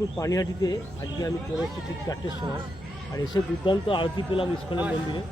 সোদপুর পানিহাটিতে আজকে আমি চলে এসেছি ঠিক চারটের সময়। আর এসে দুর্দান্ত আরতি পেলাম ইস্কনের মন্দিরে।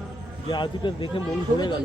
যে আরতিটা দেখে মন ভরে গেল।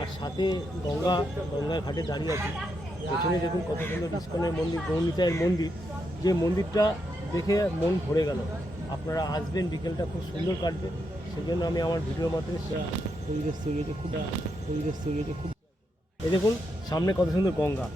আর সাথে গঙ্গা গঙ্গার ঘাটে দাঁড়িয়ে আছি। পেছনে দেখুন কত সুন্দর ইস্কনের মন্দির গৌনিতায়ের মন্দির। যে মন্দিরটা দেখে মন ভরে গেল। আপনারা আসবেন বিকেলটা খুব সুন্দর কাটবে। সেই জন্য আমি আমার ভিডিওর মাধ্যমে সেটা পরিবেশ তৈরি হয়েছে খুব পরিবেশ তৈরি হয়েছে খুব এই দেখুন সামনে কত সুন্দর গঙ্গা।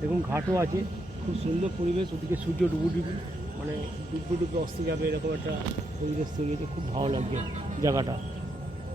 দেখুন ঘাটও আছে। খুব সুন্দর পরিবেশ, ওদিকে সূর্য ডুবু ডুবু মানে ডুবু ডুবে অস্ত যাবে, এরকম একটা পরিবেশ তৈরি হয়েছে, খুব ভালো লাগছে জায়গাটা।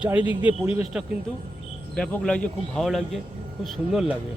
চারিদিক দিয়ে পরিবেশটা কিন্তু ব্যাপক লাগছে, খুব ভালো লাগছে, খুব সুন্দর লাগে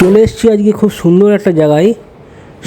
চলে এসছি আজকে খুব সুন্দর একটা জায়গায়,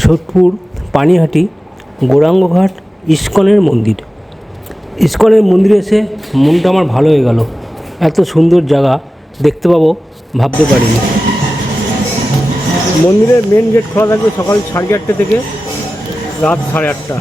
সোদপুর, পানিহাটি, গৌরাঙ্গঘাট, ইস্কনের মন্দির। ইস্কনের মন্দিরে এসে মনটা আমার ভালো হয়ে গেল। এত সুন্দর জায়গা, দেখতে পাবো। ভাবতে পারিনি। মন্দিরের মেন গেট খোলা থাকবে সকাল সাড়ে চারটে থেকে, রাত সাড়ে আটটা।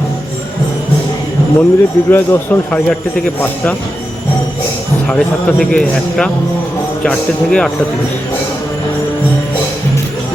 মন্দিরের বিগ্রহ দর্শন সাড়ে চারটে থেকে পাঁচটা, সাড়ে সাতটা থেকে একটা, চারটে থেকে আটটা তিরিশ।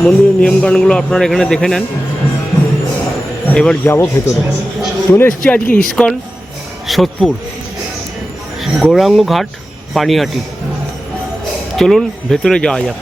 মন্দিরের নিয়মকানুনগুলো আপনারা এখানে দেখে নেন। এবার যাব ভেতরে। চলে এসছি আজকে ইস্কন, সোদপুর, গৌরাঙ্গ ঘাট, পানিহাটি। চলুন ভেতরে যাওয়া যাক।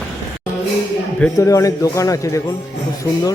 ভেতরে অনেক দোকান আছে দেখুন খুব সুন্দর।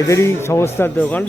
এদেরই সংস্থার দোকান।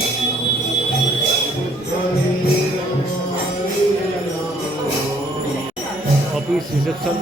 অফিস রিসেপশন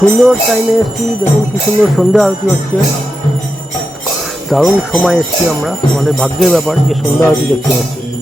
সুন্দর টাইমে এসেছি, দেখুন কি সুন্দর সন্ধ্যা আরতি হচ্ছে। দারুণ সময় এসেছি আমরা, আমাদের ভাগ্যের ব্যাপার যে সন্ধ্যা আরতি দেখতে পাচ্ছি।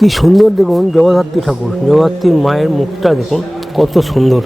কি সুন্দর দেখুন জগদ্ধাত্রী ঠাকুর। জগদ্ধাত্রীর মায়ের মুখটা দেখুন, কত সুন্দর।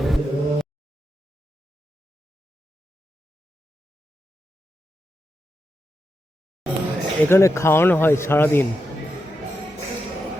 এখানে খাওয়ানো হয় সারাদিন।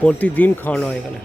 প্রতিদিন খাওয়ানো হয় এখানে।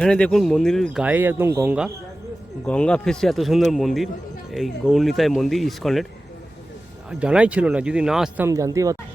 এখানে দেখুন মন্দিরের গায়ে একদম গঙ্গা। গঙ্গা ফেসে এত সুন্দর মন্দির এই গৌরনীতায় মন্দির ইস্কনের। জানাই ছিল না যদি না আসতাম জানতেই পারতাম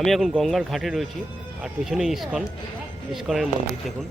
আমি এখন গঙ্গার ঘাটে রয়েছি আর পেছনে ইস্কন। ইস্কনের মন্দির দেখুন।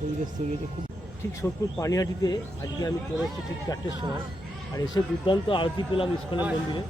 পরিবেশ তৈরি হয়েছে খুব ঠিক সোদপুর পানিহাটিতে আজকে আমি চলে এসেছি ঠিক চারটের সময়। আর এসে দুর্দান্ত আরতি পেলাম ইস্কনের মন্দিরে।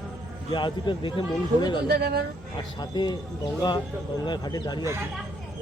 যে আরতিটা দেখে মন ভরে গেল। আর সাথে গঙ্গা গঙ্গার ঘাটে দাঁড়িয়ে আছি।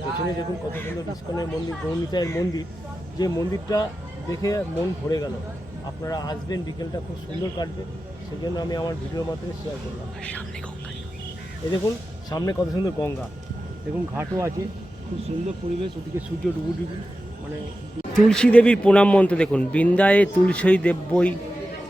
পেছনে দেখুন কত সুন্দর ইস্কনের মন্দির গৌরনীতায়ের মন্দির। যে মন্দিরটা দেখে মন ভরে গেল। আপনারা আসবেন বিকেলটা খুব সুন্দর কাটবে। সেজন্য আমি আমার ভিডিওর মাধ্যমে শেয়ার করলাম। এই দেখুন সামনে কত সুন্দর গঙ্গা। দেখুন ঘাটও আছে। খুব সুন্দর পরিবেশ ওদিকে সূর্য ডুবু ডুবু। মানে তুলসী দেবীর প্রণাম মন্ত্র দেখুন। বৃন্দায়ে তুলসী দেব্যই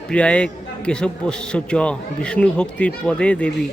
প্রিয়ায়ে কেশবস্য চ। বিষ্ণু ভক্তির পদে দেবী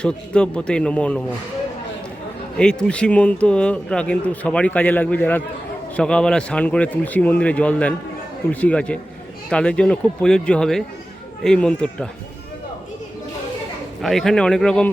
সত্যব্রতে নমো নমঃ। এই তুলসী মন্ত্রটা কিন্তু সবারই কাজে লাগবে যারা সকালবেলা স্নান করে তুলসী মন্দিরে জল দেন, তুলসী গাছে। তাদের জন্য খুব প্রযোজ্য হবে এই মন্ত্রটা। আর এখানে অনেক রকম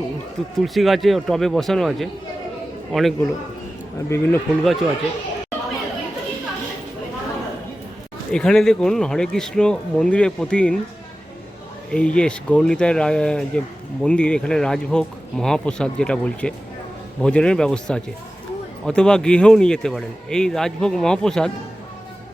তুলসী গাছে টবে বসানো আছে, অনেকগুলো। বিভিন্ন ফুল গাছও আছে। এখানে দেখুন, হরে কৃষ্ণ মন্দিরে প্রতিদিন এই যে গৌরনীতায় যে মন্দির, এখানে রাজভোগ, মহাপ্রসাদ যেটা বলছে ভোজনের ব্যবস্থা আছে। অথবা গৃহেও নিয়ে যেতে পারেন। এই রাজভোগ মহাপ্রসাদ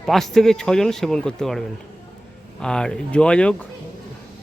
পাঁচ থেকে ছজন সেবন করতে পারবেন। আর যোগাযোগ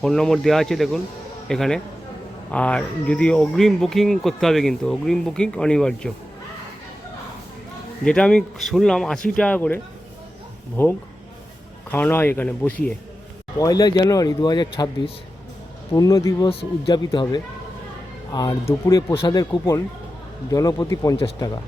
ফোন নম্বর দেওয়া আছে দেখুন এখানে। আর যদি অগ্রিম বুকিং করতে হবে কিন্তু, অগ্রিম বুকিং অনিবার্য। যেটা আমি শুনলাম, আশি টাকা করে ভোগ খাওয়ানো হয় এখানে বসিয়ে। পয়লা জানুয়ারি দু হাজার ছাব্বিশ পূর্ণ দিবস উদযাপিত হবে। আর দুপুরে প্রসাদের কুপন জনপ্রতি পঞ্চাশ টাকা।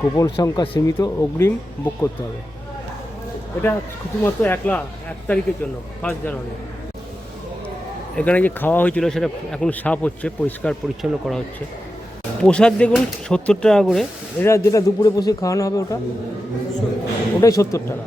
কুপন সংখ্যা সীমিত, অগ্রিম বুক করতে হবে। এটা শুধুমাত্র একলা, এক তারিখের জন্য ফার্স্ট জানুয়ারি এখানে যে খাওয়া হয়েছিল, সেটা এখন সাফ হচ্ছে, পরিষ্কার, পরিচ্ছন্ন করা হচ্ছে। প্রসাদ দেখুন, সত্তর টাকা করে। এটা যেটা দুপুরে বসে খাওয়ানো হবে ওটা? ওটাই সত্তর টাকা।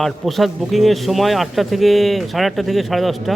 আর প্রসাদ বুকিংয়ের সময় আটটা থেকে সাড়ে আটটা থেকে সাড়ে দশটা।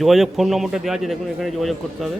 যোগাযোগ ফোন নম্বরটা দেওয়া আছে, দেখুন, এখানে যোগাযোগ করতে হবে।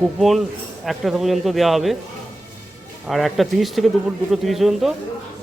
কুপন একটা পর্যন্ত দেওয়া হবে। আর একটা তিরিশ থেকে দুপুর দুটো তিরিশ পর্যন্ত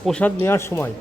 প্রসাদ নেওয়ার সময়।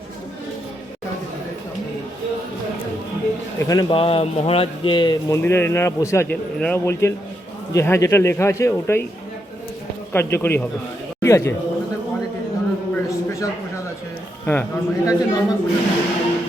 এখানে বা মহারাজ যে মন্দিরের এনারা বসে আছেন এনারা বলছেন যে হ্যাঁ যেটা লেখা আছে ওটাই কার্যকরী হবে। ঠিক আছে? স্পেশাল প্রসাদ হ্যাঁ।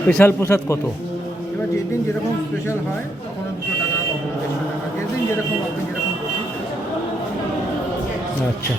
স্পেশাল প্রসাদ কত? এবার যেদিন যেরকম স্পেশাল হয় কখনো দুশো টাকা। যেদিন যেরকম আপনি আচ্ছা।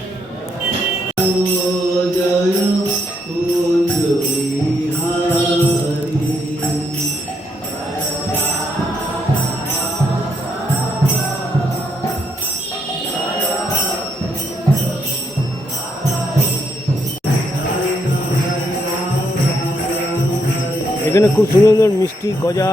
এখানে খুব সুন্দর মিষ্টি গজা,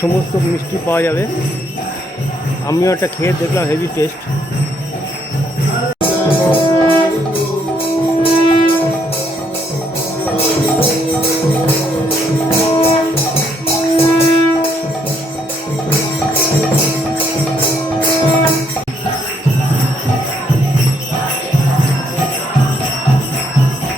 সমস্ত মিষ্টি পাওয়া যাবে। আমিও একটা খেয়ে দেখলাম হেভি টেস্ট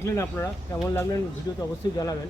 দেখলেন আপনারা কেমন লাগলেন ভিডিওতে অবশ্যই জানাবেন।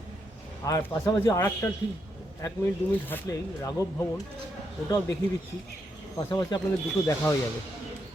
আর পাশাপাশি আর একটা ঠিক এক মিনিট দু মিনিট হাঁটলেই রাঘব ভবন ওটাও দেখিয়ে দিচ্ছি। পাশাপাশি আপনাদের দুটো দেখা হয়ে যাবে।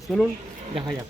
চলুন দেখা যাক।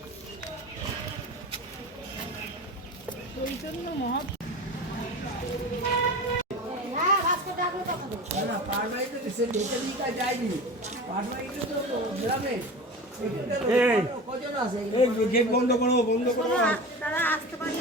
তারা আসতে পারি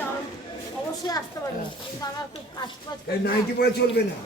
অবশ্যই আসতে পারি কিন্তু আমার নাইনটি পরে চলবে না।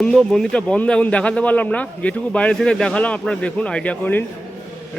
বন্ধ মন্দিরটা বন্ধ এখন দেখাতে পারলাম না। যেটুকু বাইরে থেকে দেখালাম আপনারা দেখুন আইডিয়া করে নিন।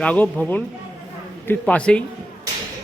রাঘব ভবন ঠিক পাশেই।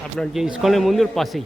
আপনার যে ইস্কনের মন্দির পাশেই।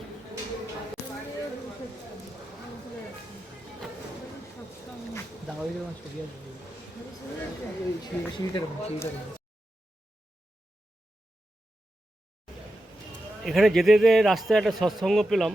এখানে যেতে যেতে রাস্তায় একটা সৎসঙ্গ পেলাম।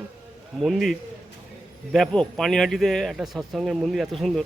মন্দির ব্যাপক, পানিহাটিতে একটা সৎসঙ্গের মন্দির এত সুন্দর।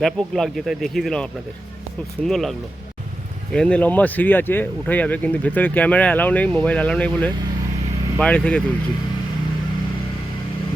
ব্যাপক লাগছে, তাই দেখিয়ে দিলাম আপনাদের। খুব সুন্দর লাগল। এখানে লম্বা সিঁড়ি আছে, উঠে যাবে, কিন্তু ভেতরে ক্যামেরা অ্যালাউ নেই, মোবাইল অ্যালাউ নেই বলে বাইরে থেকে তুলছি।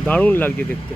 দারুণ লাগছে দেখতে।